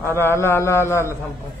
알아 알아 알아 알아 알아 삼판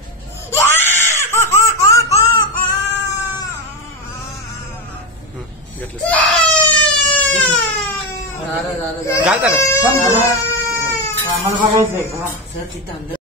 जाता है